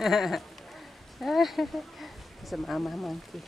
it's a mama monkey.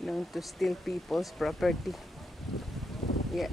Known to steal people's property. Yeah.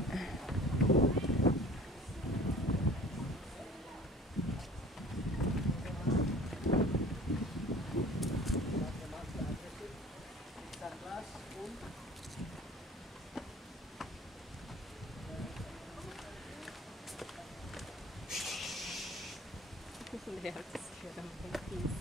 They have to scare them monkeys.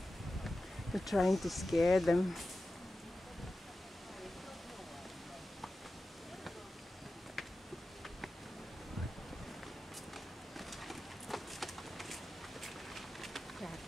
They're trying to scare them.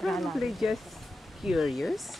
Probably just curious.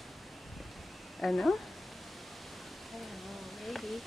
I don't know, maybe.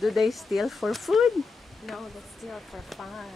Do they steal for food? No, they steal for fun.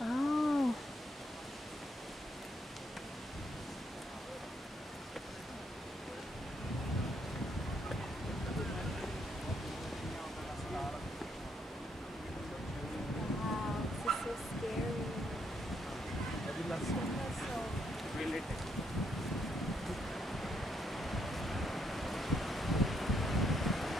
Oh. related.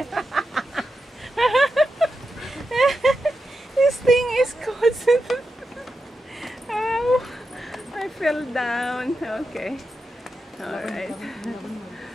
this thing is causing... oh, I fell down. Okay. All right.